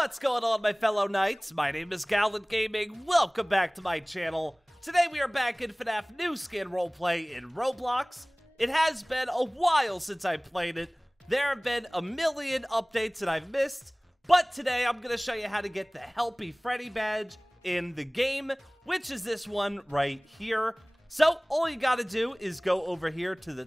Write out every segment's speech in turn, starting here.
What's going on, my fellow knights? My name is Gallant Gaming. Welcome back to my channel. Today we are back in FNAF New Skin Roleplay in Roblox. It has been a while since I played it. There have been a million updates that I've missed, but today I'm going to show you how to get the Helpy Freddy badge in the game, which is this one right here. So all you got to do is go over here to the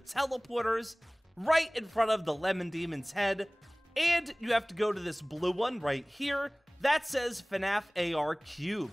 teleporters right in front of the Lemon Demon's head and you have to go to this blue one right here that says FNAF AR Cube.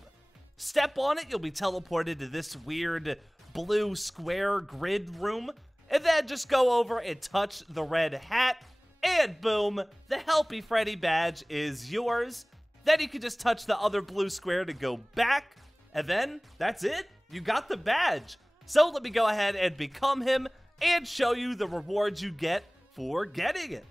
Step on it, you'll be teleported to this weird blue square grid room, and then just go over and touch the red hat, and boom, the Helpy Freddy badge is yours. Then you can just touch the other blue square to go back, and then that's it. You got the badge. So let me go ahead and become him and show you the rewards you get for getting it.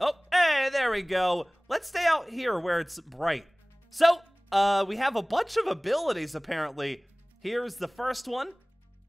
Oh, hey, there we go. Let's stay out here where it's bright. So, uh, we have a bunch of abilities, apparently. Here's the first one.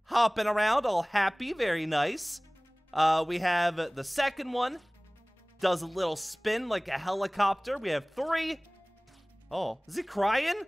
Hopping around, all happy, very nice. Uh, we have the second one. Does a little spin like a helicopter. We have three. Oh, is he crying?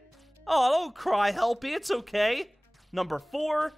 Oh, don't cry, Helpy. It's okay. Number four.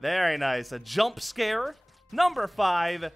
Very nice. A jump scare. Number five.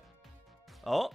Oh,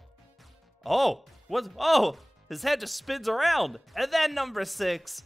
Oh, what? Oh, his head just spins around. And then number six.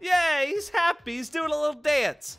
Yay, he's happy. He's doing a little dance.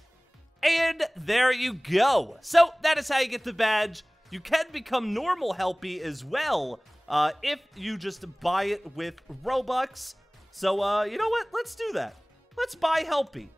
And there you go. So that is how you get the badge. You can become normal Helpy as well uh, if you just buy it with Robux. So, uh, you know what? Let's do that. Let's buy Helpy.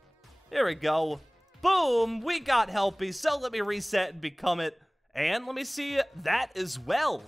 There we go. Boom, we got Helpy. So let me reset and become it. And let me see that as well.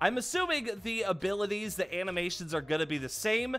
I'm assuming the abilities, the animations are going to be the same,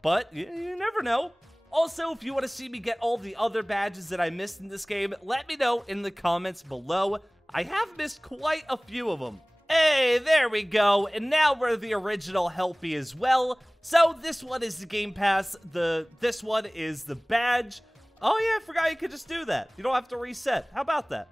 but you, you never know. Also, if you want to see me get all the other badges that I missed in this game, let me know in the comments below. I have missed quite a few of them. Hey, there we go. And now we're the original Helpy as well. So this one is the Game Pass. The This one is the badge. Oh yeah, I forgot you could just do that. You don't have to reset. How about that?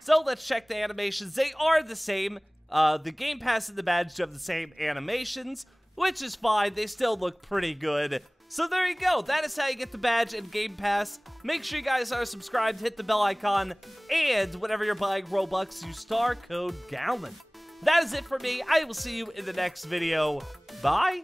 So let's check the animations. They are the same. Uh, the Game Pass and the badge do have the same animations, which is fine. They still look pretty good. So there you go. That is how you get the badge and Game Pass. Make sure you guys are subscribed, hit the bell icon, and whenever you're buying Robux, use star code GALLANT. That is it for me. I will see you in the next video. Bye.